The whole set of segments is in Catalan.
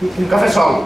Un cafè sol.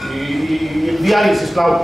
I, i el diari, sisplau.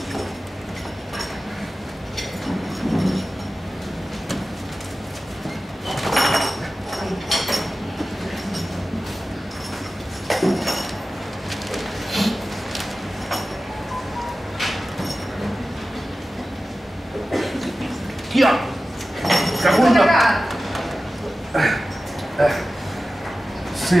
Sí.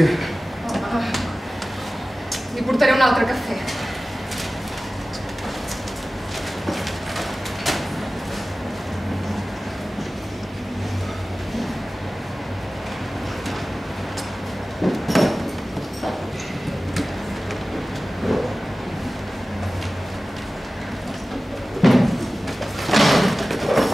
Li portaré un altre cafè.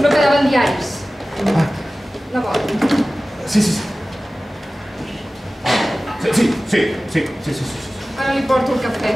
No quedaven diaris. La vol. Sí, sí, sí. Sí, sí, sí, sí, sí, sí, sí. Ara li porto el cafè.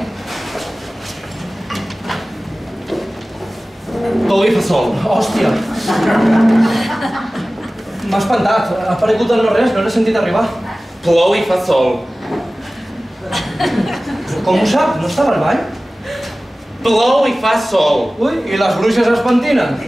Tou i fa sol. Hòstia! M'ha espantat. Ha aparegut el no-res, no l'he sentit arribar. Plou i fa sol. Però com ho sap? No estava al bany? Plou i fa sol. Ui, i les bruixes es pentinen.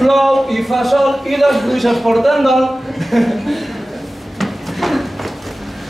Plou i fa sol i les bruixes porten dol.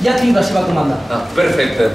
Ja tinc la seva comanda. Ah, perfecte.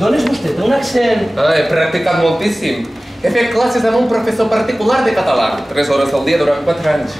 D'on és vostè? Té un accent... Ah, he practicat moltíssim. He fet classes amb un professor particular de català, tres hores al dia durant quatre anys.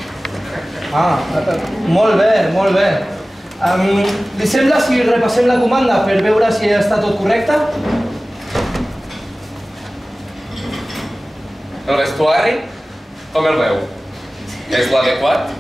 Ah, molt bé, molt bé. Um, li sembla si repassem la comanda per veure si està tot correcte? El vestuari, com el veu? És l'adequat?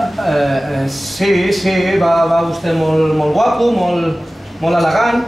Eh, eh, sí, sí, va, va vostè molt, molt guapo, molt, molt elegant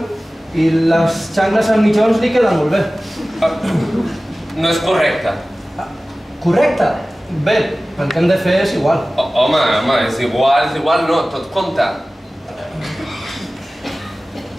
i les xangles amb mitjons li queden molt bé. Ah, no és correcte. Correcte? Bé, el que hem de fer és igual. O home, home, és igual, és igual, no, tot compta.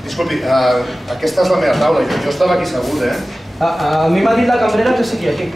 Disculpi, uh, aquesta és la meva taula. Jo, jo estava aquí segut, eh? A, a mi m'ha dit la cambrera que sigui aquí.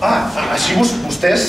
Ah, ah, així vos, vostès...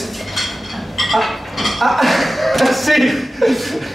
Ah, sí!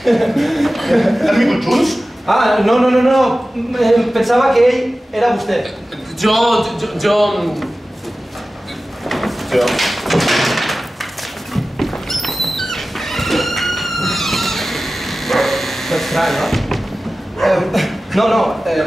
Han vingut junts? Ah, no, no, no, no. Eh, Pensava que ell era vostè. Jo, jo, jo... Jo. Que estrany, no? Eh, no, no, eh,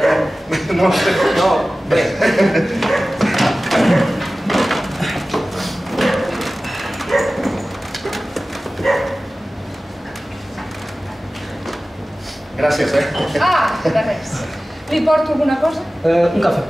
No no, bé. Gràcies, eh? Ah, de res. Li porto alguna cosa? Eh, un cafè.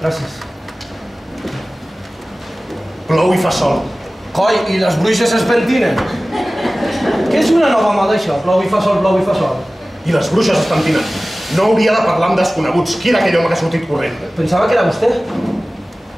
Gràcies. Plou i fa sol. Coi, i les bruixes es pentinen. Què és una nova moda, això? Plou i fa sol, plou i fa sol. I les bruixes es pentinen. No hauria de parlar amb desconeguts. Qui era aquell home que ha sortit corrent? Pensava que era vostè.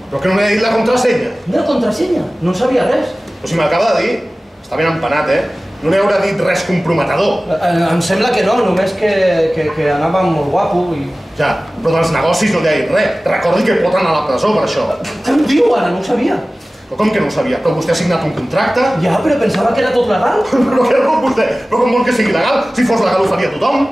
Però que no m'he dit la contrasenya. Una contrasenya. No en sabia res. Però si m'acaba de dir, està ben empanat, eh? No n'hi haurà dit res comprometedor. Eh, em sembla que no, només que, que, que anava molt guapo i... Ja, però dels negocis no li ha dit res. Recordi que pot anar a la presó per això. Què em diu ara? No ho sabia. Però com que no ho sabia? Però vostè ha signat un contracte? Ja, però pensava que era tot legal. Però què vol vostè? Però com vol que sigui legal? Si fos legal ho faria tothom.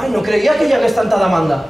Ai, no creia que hi hagués tanta demanda.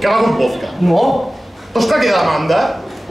Que ha begut vodka. No. Doncs clar que hi ha demanda.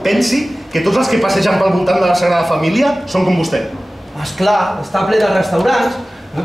Pensi que tots els que passegen pel voltant de la Sagrada Família són com vostè. Esclar, està ple de restaurants,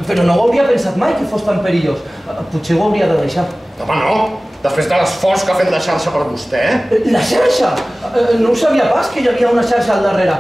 però no ho hauria pensat mai que fos tan perillós. Eh, Potser ho hauria de deixar. Home, no. Després de l'esforç que ha fet la xarxa per vostè, eh? Eh, La xarxa! Eh, No ho sabia pas que hi havia una xarxa al darrere.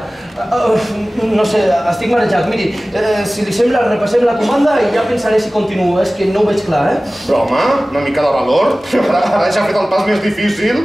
Eh, eh, No sé, estic marejat. Miri, eh, si li sembla, repassem la comanda i ja pensaré si continuo. És que no ho veig clar, eh? Però, home, una mica de valor. Ara, ara ja ha fet el pas més difícil.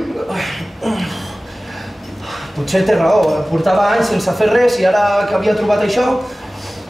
Potser té raó. Portava anys sense fer res i ara que havia trobat això...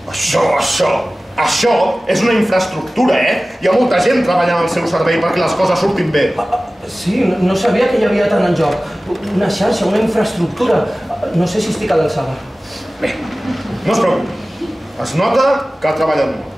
Això, això, això és una infraestructura, eh? Hi ha molta gent treballant al seu servei perquè les coses surtin bé. Ah, ah, Sí, no, no sabia que hi havia tant en joc. Una xarxa, una infraestructura. No sé si estic a l'alçada. Bé, no es preocupi. Es nota que ha treballat molt.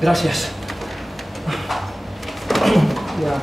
Gràcies. Ja.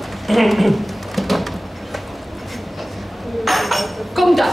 Compte!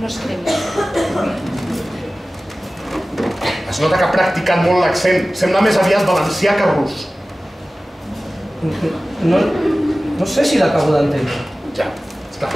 No es cremi. Es nota que ha practicat molt l'accent. Sembla més aviat valencià que rus. No, no sé si l'acabo d'entendre. Ja, esclar.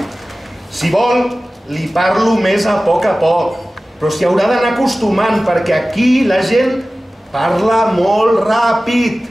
Si vol, li parlo més a poc a poc. Però s'hi haurà d'anar acostumant, perquè aquí la gent parla molt ràpid.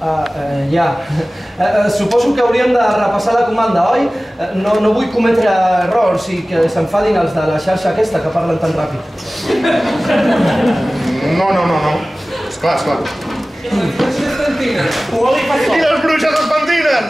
Ah, eh, ja. Eh, eh, suposo que hauríem de repassar la comanda, oi? No, no vull cometre errors i que s'enfadin els de la xarxa aquesta que parlen tan ràpid. No, no, no, no. Esclar, esclar. Constantina. I les bruixes es pentinen!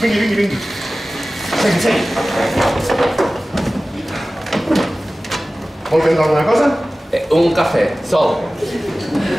Vingui, vingui, vingui. Segui, segui. Vol prendre alguna cosa? Eh, un cafè, sol.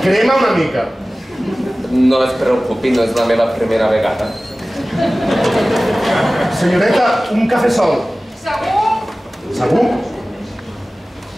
Crema una mica. No es preocupi, no és la meva primera vegada. Senyoreta, un cafè sol. Segur? Segur?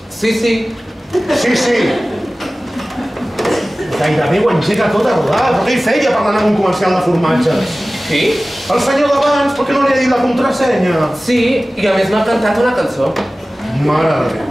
Sí, sí. Sí, sí. Gairebé ho engega tot a rodar. Però què hi feia parlant amb un comercial de formatges? Sí? El senyor d'abans, per què no li ha dit la contrasenya? Sí, i a més m'ha cantat una cançó. Mare de Déu.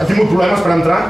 Ha tingut problemes per entrar?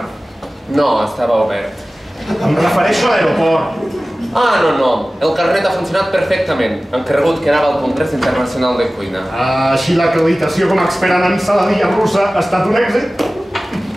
No, estava obert. Em refereixo a l'aeroport. Ah, no, no. El carnet ha funcionat perfectament. Han cregut que anava al Congrés Internacional de Cuina. Ah, així l'acreditació com a expert en ensaladilla russa ha estat un èxit?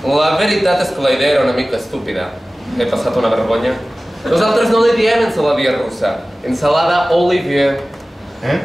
La veritat és que la idea era una mica estúpida. He passat una vergonya. Nosaltres no li diem ensaladilla russa. Ensalada Olivier. Eh?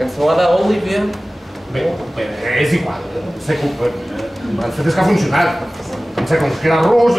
Ensalada Olivier. Bé, bé, és igual. Sé que, eh, el fet és que ha funcionat. Em sé com que era rus.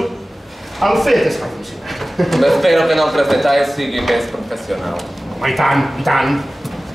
El fet és que ha funcionat. Espero que en altres detalls sigui més professional. Home, i tant, i tant.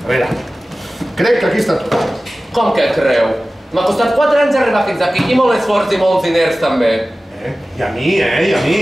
A veure, crec que aquí està tot. Com que creu? M'ha costat 4 anys arribar fins aquí i molt esforç i molts diners també. Eh? I a mi, eh? I a mi.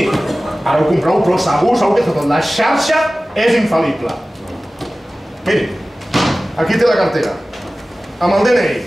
Ara ho compreu, però segur, segur que tot. La xarxa és infal·lible. Miri, aquí té la cartera. Amb el DNI.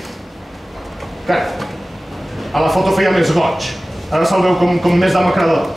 Clar, a la foto feia més goig. Ara se'l veu com, com més demacrador.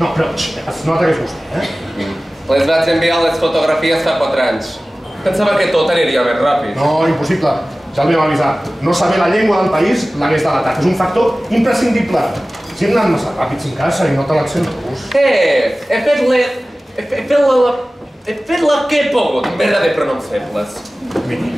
No, però xt, es nota que és vostè, eh? Les vaig enviar les fotografies fa 4 anys. Pensava que tot aniria més ràpid. No, impossible. Ja el vam avisar. No saber la llengua del país l'hagués delatat. És un factor imprescindible. Si hem anat massa ràpids en casa i nota l'accent rus. Eh, he fet le... He fet, la... la- He fet la que he pogut, merda de pronoms febles. Miri,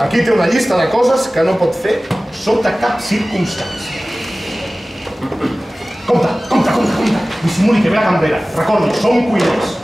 aquí té una llista de coses que no pot fer sota cap circumstància. Compte, compte, compte, compte. Dissimuli que ve a cambrera. Recordi, som cuiners.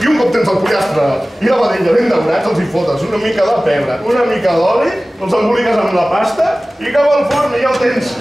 I un cop tens el pollastre i la vedella ben daurats, els hi fotes una mica de pebre, una mica d'oli, els emboliques amb la pasta i cap al forn i ja el tens.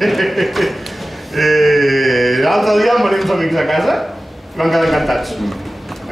eh, L'altre dia em venir uns amics a casa i van quedar encantats.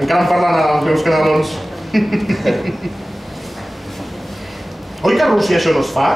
Encara em parlen ara els meus canelons. Oi que a Rússia això no es fa?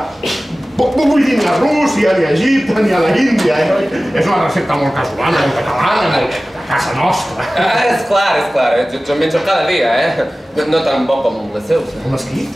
Vu- vu- Vull dir, ni a Rússia, ni a Egipte, ni a la Índia. Eh? És una recepta molt casolana, molt catalana, molt de casa nostra. Ah, és clar, és clar. Jo, jo en menjo cada dia, eh? No, no tan bo com les seus. Com escrit?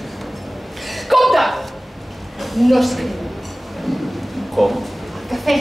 Compte! No es cremi. Com? Cafè.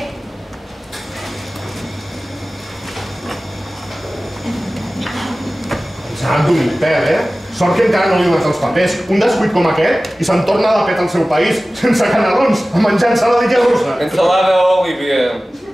Ens ha anat d'un pèl, eh? Sort que encara no li donat els papers. Un descuit com aquest i se'n torna de pet al seu país, sense canelons, a menjar ensaladilla russa. Ensalada Olivier.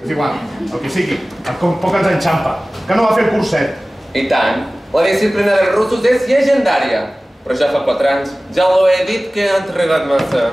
És igual, el que sigui, el com poc ens enxampa. Que no va fer el curset. I tant. La disciplina dels russos és llegendària. Però ja fa 4 anys. Ja l'ho he dit que han trigat massa.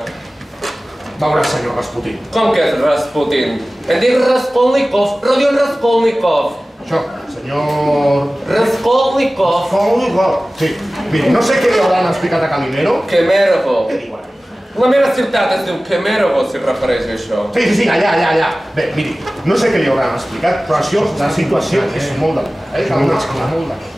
Veuràs, senyor Rasputin. Com que és Rasputin? Em dic Raskolnikov, Rodion Raskolnikov. Això, senyor... Raskolnikov. Raskolnikov. Sí, miri, no sé què li hauran explicat a Calimero. Kemerovo. Què diuen? La meva ciutat es diu Kemerovo, si refereix a això. Sí, sí, sí, allà, allà, allà. Bé, miri, no sé què li hauran explicat, però això, la situació és molt delicada. Eh? Cal mesclar molt delicada.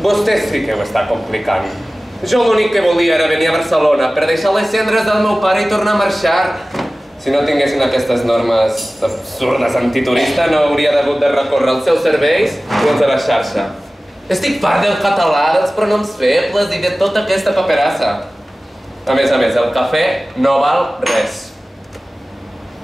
Vostè sí que ho està complicant. Jo l'únic que volia era venir a Barcelona per deixar les cendres del meu pare i tornar a marxar. Si no tinguessin aquestes normes absurdes antiturista, no hauria hagut de recórrer els seus serveis i els de la xarxa. Estic part del català, dels pronoms febles i de tota aquesta paperassa. A més a més, el cafè no val res.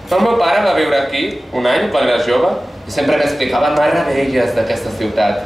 El meu pare va viure aquí un any quan era jove i sempre m'explicava meravelles d'aquesta ciutat.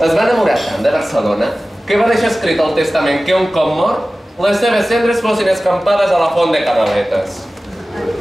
Es va enamorar tant de Barcelona que va deixar escrit al testament que un cop mort les seves cendres fossin escampades a la font de Canaletes.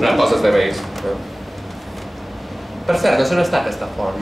Una cosa de veïns. Per cert, no sé on està aquesta font.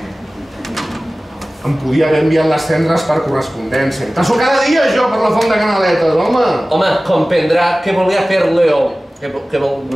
Em podia haver enviat les cendres per correspondència. Passo cada dia jo per la font de Canaletes, home! Home, comprendrà que volia fer-lo que, que, vol-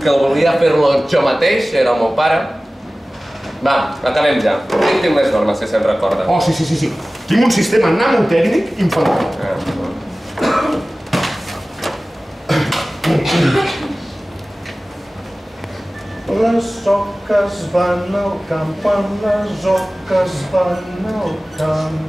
que el volia fer-lo jo mateix, era el meu pare. Va, acabem ja. Tinc, les normes, si se'n recorda. Oh, sí, sí, sí, sí. Tinc un sistema nanotècnic infantil. Les oques van al camp, quan les oques van al camp.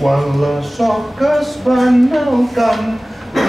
Quan les oques van al camp,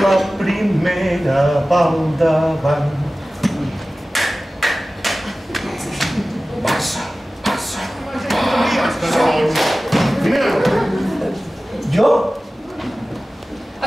la primera va al davant.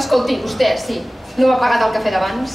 Escolti, vostè, sí. No m'ha pagat el cafè d'abans?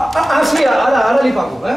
Ah, ah, ah, sí, ara, ara li pago, eh?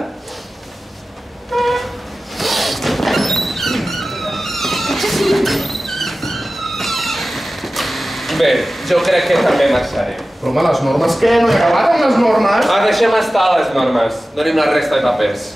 Bé, jo crec que també marxaré. Però home, les normes què? No he acabat amb les normes? Ah, deixem estar les normes. Doni'm la resta de papers.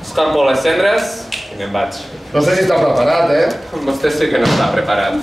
Escampo les cendres i me'n vaig. No sé si està preparat, eh? Vostè sí que no està preparat.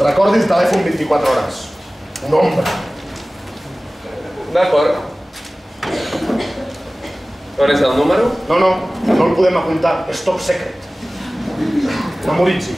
Recordi el telèfon 24 hores. Un ombra. D'acord. On és el número? No, no, no el podem apuntar. És top secret. Memoritzi.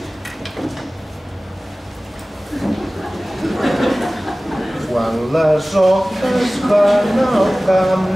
Quan les oques van al camp,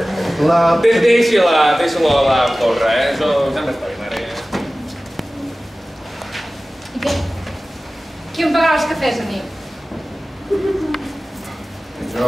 la... De- Deixi-la, deixi-la a la torre, eh? Jo ja m'espavilaré. I què? Qui em pagarà els cafès a mi? Jo.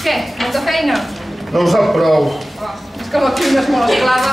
Què? Molta feina? No ho sap prou. Oh, és que la cuina és molt esclava.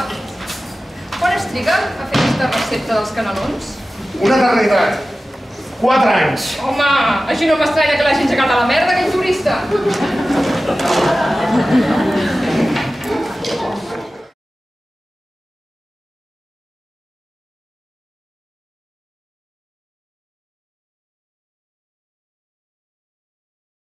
Quan es triga a fer aquesta recepta dels canelons? Una eternitat. Quatre anys. Home, així no m'estranya que l'hagin aixecat a la merda, aquell turista.